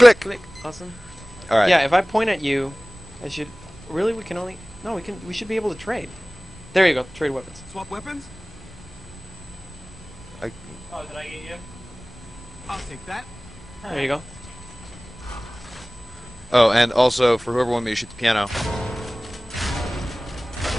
Click. Click. Awesome. All right. Yeah, if I point at you, I should. Really, we can only. No, we can. We should be able to trade. There you go. Trade weapons. Swap weapons? I, Oh, did I get you? I'll take that. There you go. oh, and also for whoever wanted me to shoot the piano.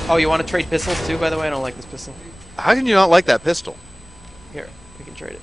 Oh, you want to trade pistols too? By the way, I don't like this pistol. How can you not like that pistol? Here, we can trade it.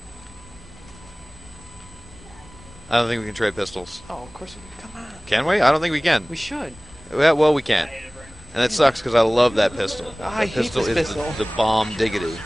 I don't think we can trade pistols. Oh, of course we can. Come on. Can we? I don't think we can. We should. Yeah, well, we can. I hate it, And that sucks because I love that pistol. I that hate pistol this is pistol. The, the bomb diggity.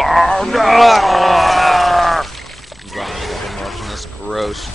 Oh no! Ronnie, I've been watching this gross.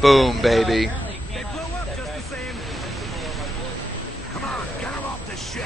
Boom, baby. They blow up just the same. Come on, get him off the ship.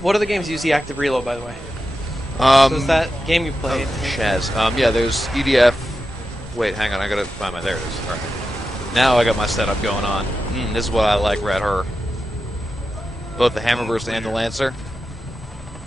What other games use the active reload, by the way? Um, so is that game you played? Shaz. Um, yeah, there's EDF. Wait, hang on. I gotta find my. There it is. All right. Now I got my setup going on. Mm, this is what I like, Red Her. Both the Hammerburst and the Lancer.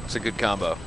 It's a good combo.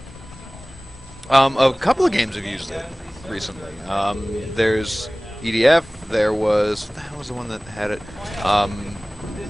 Um, a couple of games have used it recently. Um, there's EDF. There was. What the hell was the one that had it? Um,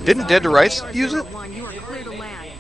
didn't Dead to Rights use it?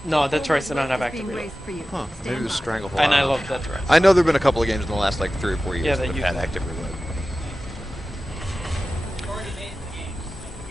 No, that's right. So not have active reload. Huh. Maybe it was Stranglehold. And I love that right. I know there've been a couple of games in the last like three or four years Yeah, that that have had active reload.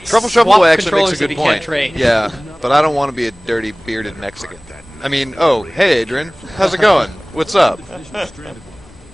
Truffle Swap Shuffle actually controllers makes a good point. Yeah, but I don't want to be a dirty bearded Mexican. I mean, oh, hey Adrian, how's it going? What's up? Stranded.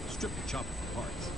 Strip the chopper for parts.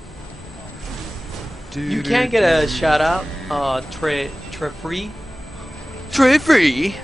You can't get a shout out, uh, Tre Trefree. Trade free.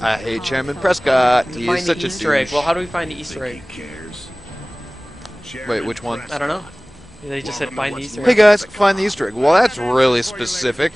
I hate Chairman Prescott. He is the such a Easter egg. Well, how do we find the Easter egg? cares. Wait, which one? I don't know. They just said find the Easter egg. Hey guys, find the Easter egg. Well, that's really specific.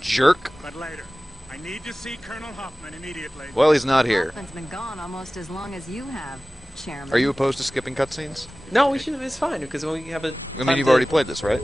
Jerk. But later. I need to see Colonel Hoffman immediately. Well, he's not here. Hoffman's been gone almost as long as you have, Chairman. Are you opposed to skipping cutscenes? No, we should. It's fine because we have a. I mean, you've already played this, right?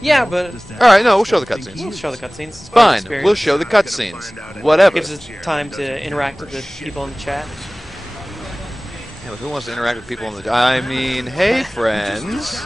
Yeah, but All right, no, we'll show the cutscenes. we'll show the cutscenes. It's part of the Fine, experience. we'll show the cutscenes. Whatever. Gives us time to interact with the people in the chat. Yeah, but who wants to interact with people in the? I mean, hey friends.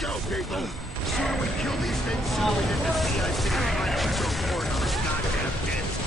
Let's go, people. Sooner we kill these things, sooner we get this CIC financial report on this goddamn disc.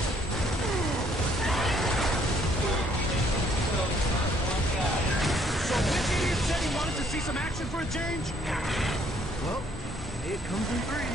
So this idiot said he wanted to see some action for a change? Well, it comes in three.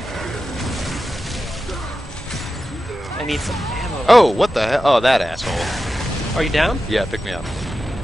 I need some ammo. Oh, what the hell? Oh, that asshole. Are you down? Yeah, pick me up.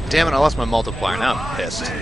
Damn it, I lost my multiplier. Now I'm pissed.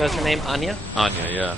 That's her name, Anya. Anya, yeah.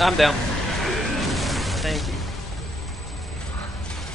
I'm down. Thank you.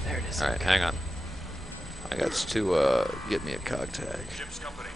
There it is. All right, hang on. I got to uh, get me a cog tag. Ship's company.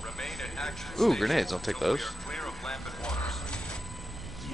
Remain at action Ooh, grenades. I'll take those. clear of Lambent waters.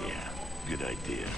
Yeah, good idea.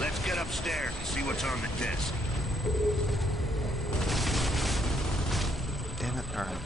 Let's get upstairs and see what's on the desk. Damn it. All right.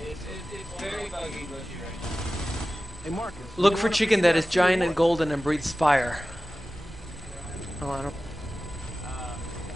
It's, it's, it's very buggy, bushy right Hey, Marcus. Look for chicken that is giant and golden and breathes fire. Oh, I don't. Uh,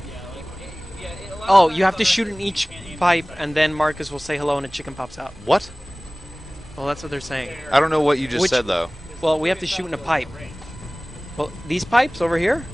yeah, like, it, yeah, it allows Oh, you have to shoot in each pipe, and then Marcus will say hello, and a chicken pops out. What? Well, that's what they're saying. I don't know what you just Which- said though. Well, we have to shoot in a pipe. Well, these pipes over here.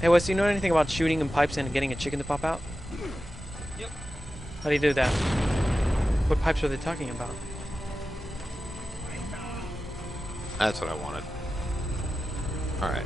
Hey, Wes, do you know anything about shooting in pipes and getting a chicken to pop out? Yep. How do you do that? What pipes are they talking about? That's what I wanted. All right.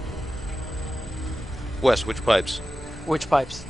Wes, which pipes? Which pipes?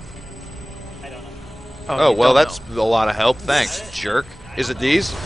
I don't know. Oh, oh you well, that's know. a lot of help. Thanks, jerk. Is it these? He's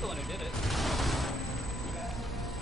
the one who did it.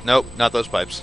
Nope, not those pipes.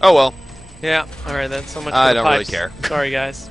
Oh well, Yeah. All right. That's so much. I the don't really care. Sorry, guys.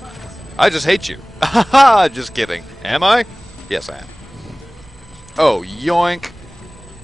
I just hate you. Haha, just kidding. Am I? Yes, I am. Oh, yoink.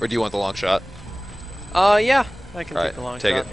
Or do you want the long shot? Uh, yeah. I can All take the long take shot. it.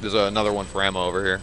There's another one for ammo over here.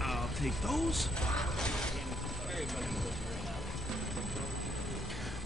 I'll take those.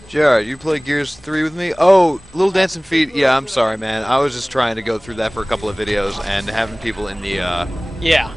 Jared, you play Gears 3 with me? Oh, Little Dancing Feet. Yeah, I'm sorry, man. I was just trying to go through that for a couple of videos, and having people in the uh, Yeah.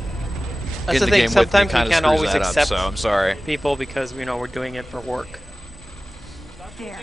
That's in the the thing. game with me Sometimes we can't screws always that accept up. So I'm sorry. people because you know we're doing it for work. There.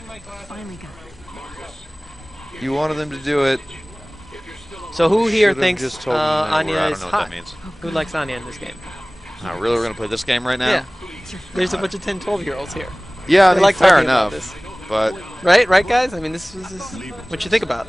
Finally got it. You wanted them to do it. So who here Should've thinks just uh, told them they were- Anya I don't is know what hot? that means. Who likes Anya in this game? Oh, really? We're gonna play this game right now? Yeah. There's a bunch of 10, 12 year olds here. Yeah, I They mean, like fair enough. But Right, right, guys. I mean, this is what you think about.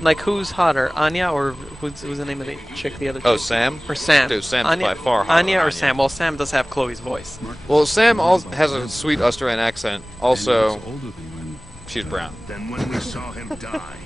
Like, who's hotter, Anya or who's, who's the name of the chick? The other oh, chick? Sam. or Sam? Dude, Sam's Anya, by far hotter Anya or Anya. Sam? Well, Sam does have Chloe's voice. Well, Sam al- has a sweet Australian accent. Also, older than when, she's brown. Then when we saw him die.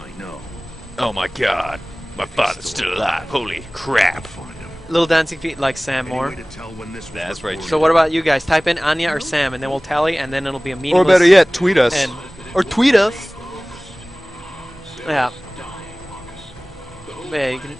I know. Oh my God, my father's still alive. Holy crap! Find him. Little dancing feet like Sam Any more. way to tell when this was That's right. So what about you guys? Type in Anya or Sam, and then we'll tally, and then it'll be a Or better yet, tweet us. and or tweet us. Yeah. Yeah, you can,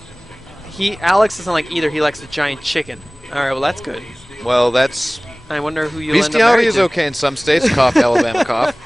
he Alex doesn't like either. He likes the giant chicken. All right, well that's good. well, that's I wonder who you end up bestiality is to. okay in some states. Cough, Alabama cough.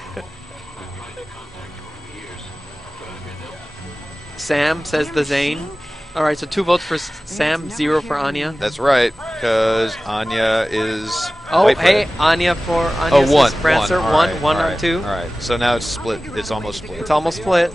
Sam says the Zane. All right, so two votes for Sam, zero for Anya. That's right, because Anya is. Oh, hey. Anya for Anya. Oh, one. Prancer, one. one, right, one all on right, oh two. All right, so now it's split. It's almost split. It's almost split.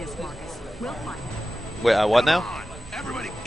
Wait, uh, what now?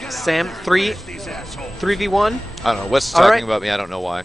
Sam three, out these assholes. three v one, I don't know. Wes is All talking right. about me. I don't know why.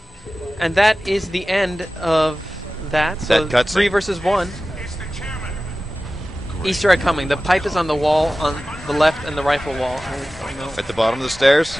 and that is the end of that. So That three versus one. It's the chairman. Easter egg coming. The pipe is on the wall on the left and the rifle wall. I, I know. At the bottom of the stairs.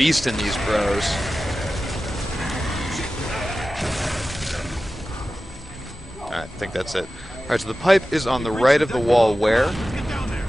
Beast in these bros. Alright, I think that's it. Alright, so the pipe is on the right of the wall where? Get down there.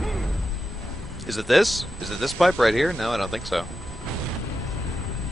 Is it this? Is it this pipe right here? No, I don't think so.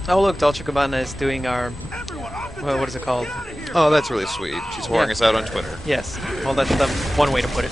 Oh look, Dolce Gabbana is doing our Everyone off the well, what is it called? Oh, that's really sweet. She's whoring Yeah. us out on Twitter. Yes. Well, that's the one way to put it.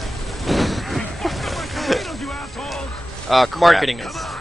torpedoes, you assholes. Ah, crap. Marketing us.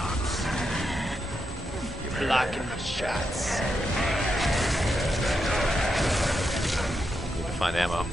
Shots. You're blocking the shots. Need to find ammo.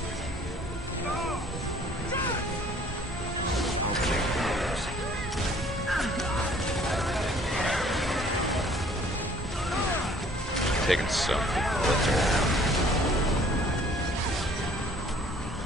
Taking so many bullets right.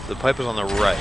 The pipe is on the right.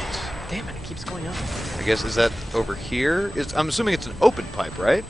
Damn it! It keeps going up. I guess is that over here? Is I'm assuming it's an open pipe, right?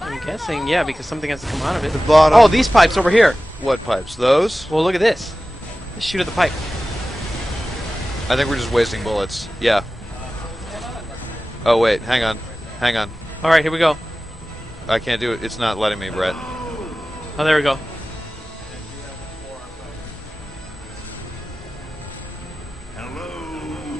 I'm guessing, yeah, because something has to come out of it. The bottom. Oh, these pipes over here. What pipes? Those? Well, look at this. Let's shoot at the pipe. I think we're just wasting bullets. Yeah. Oh wait, hang on, hang on. All right, here we go. I can't do it. It's not letting me, Brett. Oh, there we go.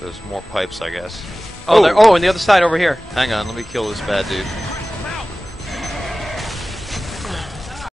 There's more pipes, I guess. Oh, there. Oh. oh, and the other side over here. Hang on, let me kill this bad dude.